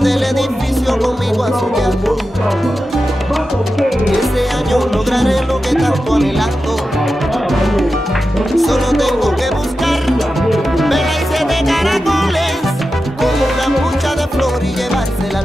del edificio conmigo a soñar. Y este año lograré lo que tanto anhelando. Solo tengo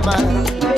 man.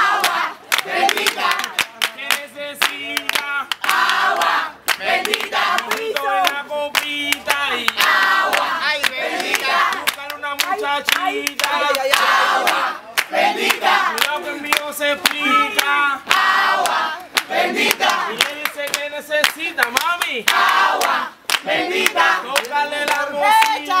Agua bendita. Tócale la mosita.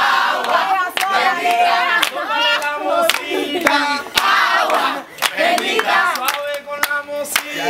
Agua bendita. La. Agua bendita. Suave con la mosita.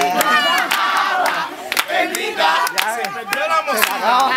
Agua bendita. Se la.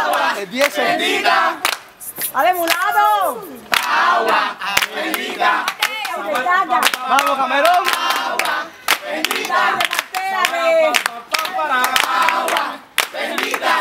Agua bendita. ¡Ale, mulado! Agua bendita. Vamos, Camerón. Agua bendita. ¡Espérate! bendita,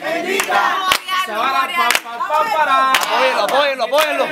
bendita, Apóyenlo, apóyenlo, apóyenlo.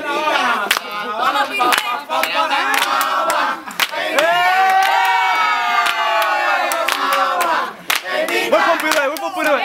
Voy con Piroe, voy con Piroe.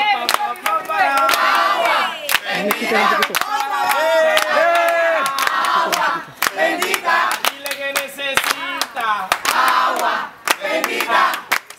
bendita, Dile que necesita agua bendita,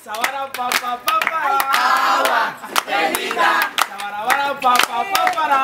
Sabara pa pa pa para agua bendita, Sabara bara pa pa pa para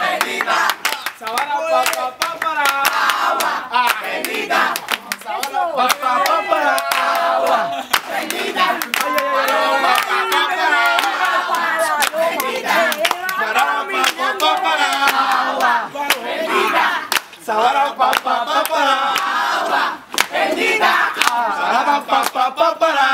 bendita, Sabara pa pa pa para bendita, Pa, pa, pa, para. bendita, Sabara, pa, pa, pa, para. bendita, Sabara, pa, pa, pa, para.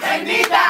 bendita,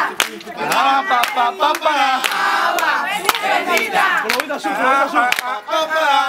Sabara, pa, pa, pa, para. bendita, azul, azul.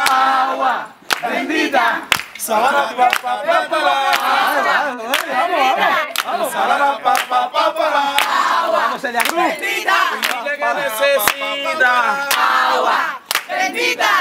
Agua bendita. Pa, pa, pa, para. Vamos, vamos. Sabara, pa, pa, pa, para. Vamos, Celia Cruz. Dile que necesita agua bendita,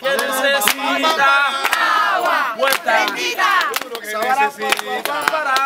Que necesita Vuelta bendita, Sabara pa pa pa para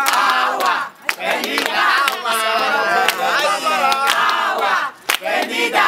bendita, bendita,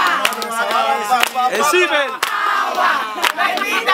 El Ciber. bendita,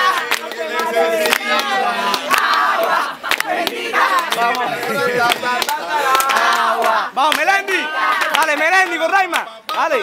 Vamos, Melendi. Dale, Melendi con Raima. Dale.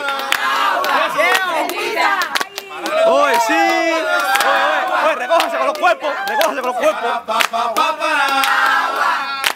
bendita, Oye, sí. Oye, oye, oye, recójase con los cuerpos. Recójase con los cuerpos.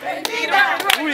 bendita, Uy.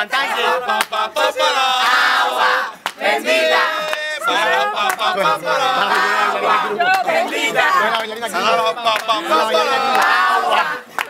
Bendita, cantantes. bendita, bendita,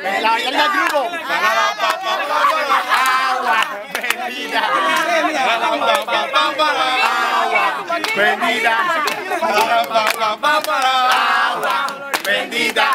La bailarina del grupo. bendita, Bendita. bendita,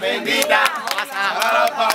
Bendita. Bendita,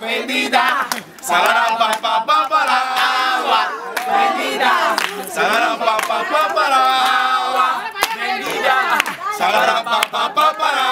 bendita, Bendita. Sarara pa pa pa para.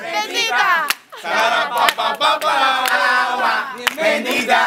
Bendita. Sarara pa pa pa para. Bendita.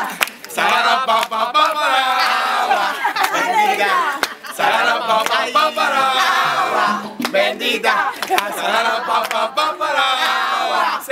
Sarara pa pa pa para. Se cierra ahora Sarara pa pa pa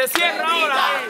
para.